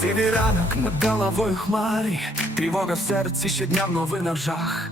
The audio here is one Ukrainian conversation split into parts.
Сірий ранок над головою хмарі, тривога в серці щодня в новинах жах.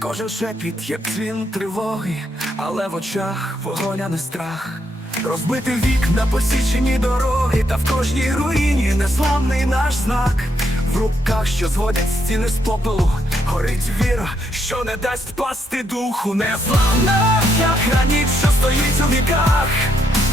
Кожен шепіт, як дзвін тривоги, але в очах вогонь, не страх. Розбити вікна, посічені дороги, та в кожній руїні незламний наш знак. В руках, що зводять стіни з попелу, горить віра, що не дасть пасти духу, незламна, як граніт, що стоїть у віках,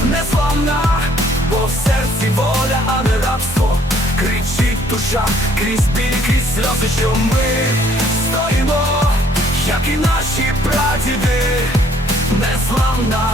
незламна, бо в серці воля, а не рабство. Душа крізь біль, крізь сльози, що ми стоїмо, як і наші прадіди, незламна,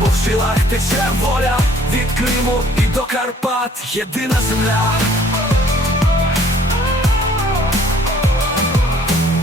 бо в жилах тече воля від Криму і до Карпат, єдина земля.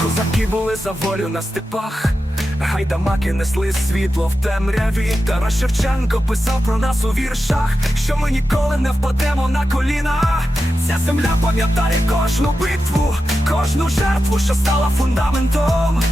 Козаки були за волю на степах, гайдамаки несли світло в темряві. Тарас Шевченко писав про нас у віршах, що ми ніколи не впадемо на коліна. Земля пам'ятає кожну битву, кожну жертву, що стала фундаментом.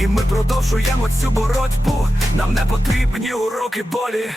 І ми продовжуємо цю боротьбу. Нам не потрібні уроки болі.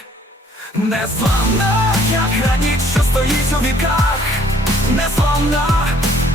Незламна, як граніт, що стоїть у віках, незламна,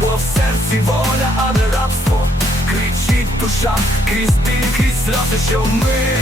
бо в серці воля, а не рабство. Кричить душа крізь біль, крізь сльози, що ми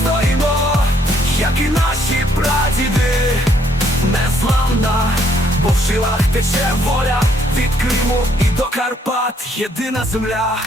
стоїмо, як і наші прадіди, незламна, бо в жилах тече воля від Криму і до Карпат, єдина земля.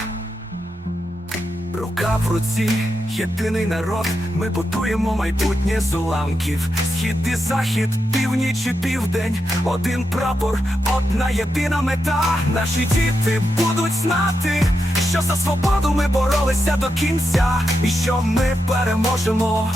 Рука в руці, єдиний народ, ми будуємо майбутнє з уламків. Схід і захід, північ і південь, один прапор, одна єдина мета. Наші діти будуть знати, що за свободу ми боролися до кінця, і що ми переможемо.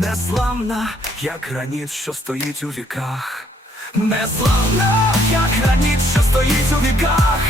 Незламна, як граніт, що стоїть у віках. Незламна, як граніт, що стоїть у віках.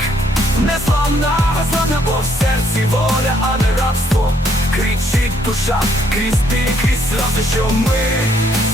Незламна, безладна, бо в серці воля, а не рабство. Кричить душа крізь біль, крізь сльози, що ми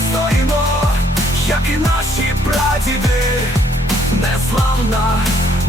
стоїмо, як і наші прадіди. Незламна,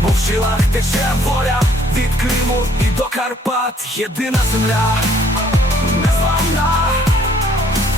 бо в жилах тече воля від Криму і до Карпат, єдина земля. Незламна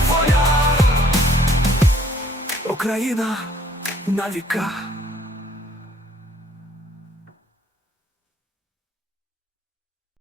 воля. Україна на віка.